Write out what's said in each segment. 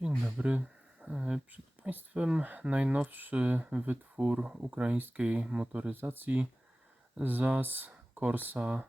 Dzień dobry. E, Przed Państwem najnowszy wytwór ukraińskiej motoryzacji ZAZ Corsa e,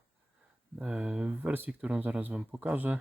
w wersji, którą zaraz Wam pokażę.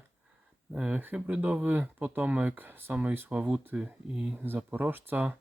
E, Hybrydowy potomek samej Sławuty i Zaporożca.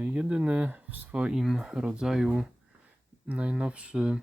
Jedyny w swoim rodzaju, najnowszy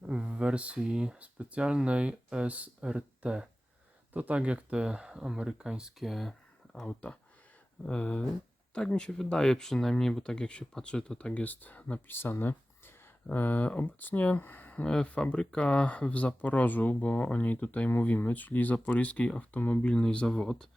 w wersji specjalnej SRT. To tak jak te amerykańskie auta. E, Tak mi się wydaje przynajmniej, bo tak jak się patrzy, to tak jest napisane. E, Obecnie e, fabryka w Zaporożu, bo o niej tutaj mówimy, czyli Zaporyjski Automobilny Zawod,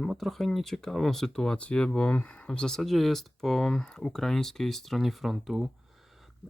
ma trochę nieciekawą sytuację, bo w zasadzie jest po ukraińskiej stronie frontu,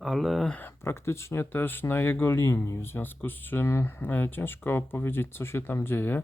ale praktycznie też na jego linii, w związku z czym e, ciężko powiedzieć, co się tam dzieje.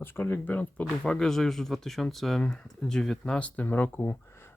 Aczkolwiek biorąc pod uwagę, że już w 2019 roku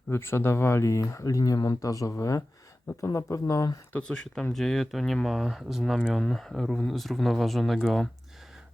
wyprzedawali linie montażowe, no to na pewno to, co się tam dzieje, to nie ma znamion rów- zrównoważonego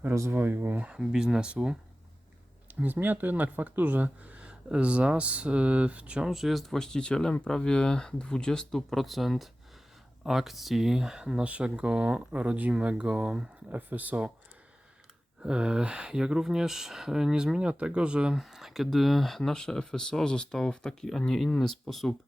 rozwoju biznesu. Nie zmienia to jednak faktu, że ZAS y, wciąż jest właścicielem prawie 20% akcji naszego rodzimego FSO. E, Jak również e, nie zmienia tego, że kiedy nasze FSO zostało w taki, a nie inny sposób,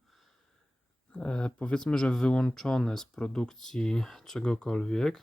e, powiedzmy, że wyłączone z produkcji czegokolwiek,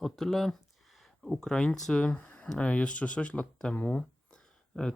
o tyle Ukraińcy jeszcze 6 lat temu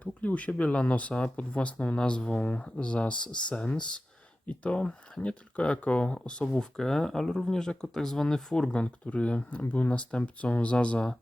tłukli u siebie Lanosa pod własną nazwą ZAS Sens i to nie tylko jako osobówkę, ale również jako tak zwany furgon, który był następcą ZAZa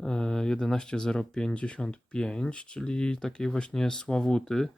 e, 11055, czyli takiej właśnie Sławuty e,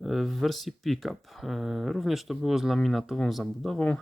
w wersji pickup. E, Również to było z laminatową zabudową.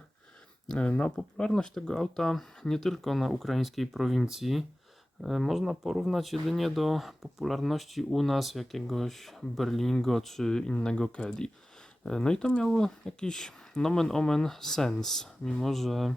E, Na popularność tego auta nie tylko na ukraińskiej prowincji e, można porównać jedynie do popularności u nas jakiegoś Berlingo czy innego Caddy. No i to miało jakiś nomen omen sens, mimo że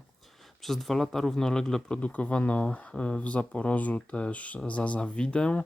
przez dwa lata równolegle produkowano e, w Zaporożu też Zaza Widę,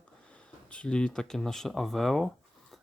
czyli takie nasze Aveo,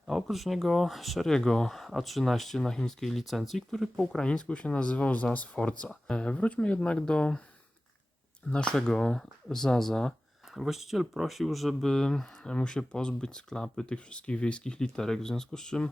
a oprócz niego Sherry'ego A13 na chińskiej licencji, który po ukraińsku się nazywał ZAZ Forza. E, Wróćmy jednak do naszego Zaza. Właściciel prosił, żeby mu się pozbyć z klapy tych wszystkich wiejskich literek, w związku z czym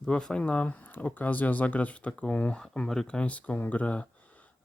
była fajna okazja zagrać w taką amerykańską grę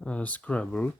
e, Scrabble,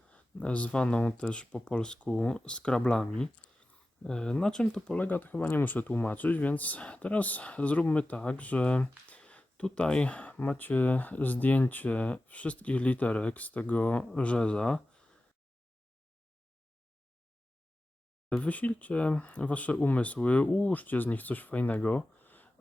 zwaną też po polsku Scrablami. E, Na czym to polega, to chyba nie muszę tłumaczyć, więc teraz zróbmy tak, że tutaj macie zdjęcie wszystkich literek z tego rzeza. Wysilcie wasze umysły, ułóżcie z nich coś fajnego,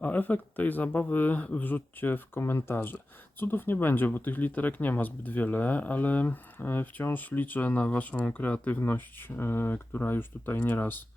a efekt tej zabawy wrzućcie w komentarze. Cudów nie będzie, bo tych literek nie ma zbyt wiele, ale e, wciąż liczę na waszą kreatywność, e, która już tutaj nieraz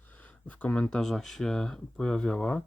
w komentarzach się pojawiała.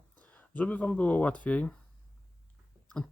Żeby wam było łatwiej,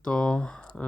to e,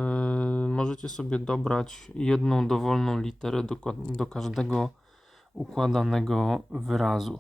możecie sobie dobrać jedną dowolną literę do, do każdego układanego wyrazu.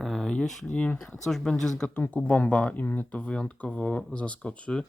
E, Jeśli coś będzie z gatunku bomba i mnie to wyjątkowo zaskoczy,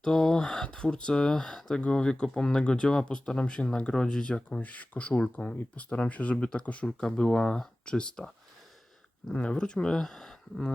to twórcę tego wiekopomnego dzieła postaram się nagrodzić jakąś koszulką i postaram się, żeby ta koszulka była czysta. E, Wróćmy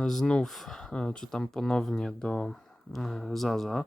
znów, e, czy tam ponownie do Zaza.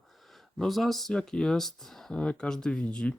No Zaz jaki jest, każdy widzi.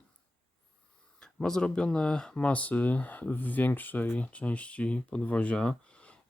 Ma zrobione masy w większej części podwozia.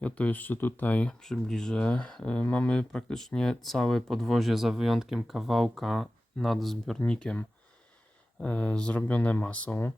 Ja to jeszcze tutaj przybliżę. E, Mamy praktycznie całe podwozie za wyjątkiem kawałka nad zbiornikiem e, zrobione masą.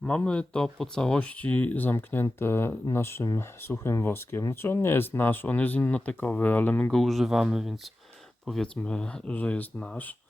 Mamy to po całości zamknięte naszym suchym woskiem. Znaczy on nie jest nasz, on jest innotekowy, ale my go używamy, więc powiedzmy, że jest nasz.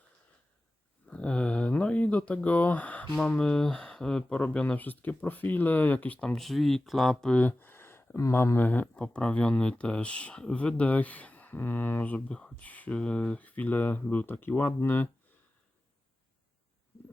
E, No i do tego mamy porobione wszystkie profile, jakieś tam drzwi, klapy. Mamy poprawiony też wydech, mm, żeby choć e, chwilę był taki ładny.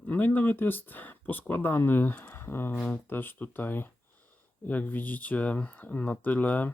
No i nawet jest poskładany e, też tutaj, jak widzicie, na tyle,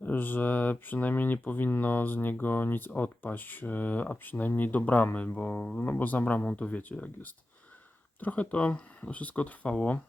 że przynajmniej nie powinno z niego nic odpaść, e, a przynajmniej do bramy, bo, no bo za bramą to wiecie jak jest. Trochę to wszystko trwało,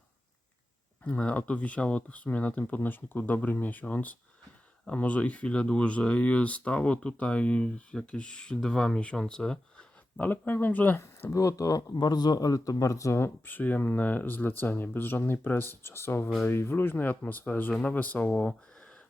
a to wisiało to w sumie na tym podnośniku dobry miesiąc, a może i chwilę dłużej. Stało tutaj jakieś dwa miesiące, ale powiem wam, że było to bardzo, ale to bardzo przyjemne zlecenie, bez żadnej presji czasowej, w luźnej atmosferze, na wesoło,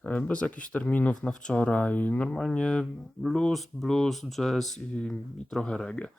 e, bez jakichś terminów na wczoraj, normalnie blues, blues, jazz i, i trochę reggae.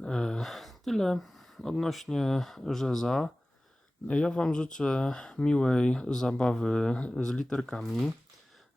E, Tyle odnośnie rzeza. Ja Wam życzę miłej zabawy z literkami.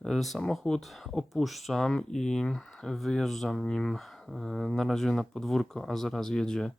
E, Samochód opuszczam i wyjeżdżam nim e, na razie na podwórko, a zaraz jedzie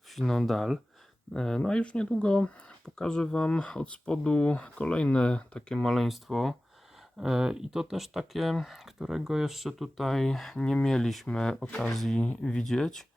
w siną dal. E, No a już niedługo pokażę Wam od spodu kolejne takie maleństwo. I to też takie, którego jeszcze tutaj nie mieliśmy okazji widzieć.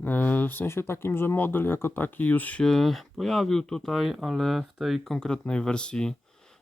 E, W sensie takim, że model jako taki już się pojawił tutaj, ale w tej konkretnej wersji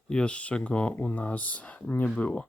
jeszcze go u nas nie było.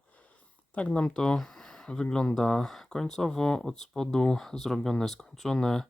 Tak nam to wygląda końcowo, od spodu zrobione, skończone.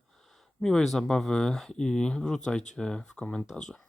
Miłej zabawy i wrzucajcie w komentarze.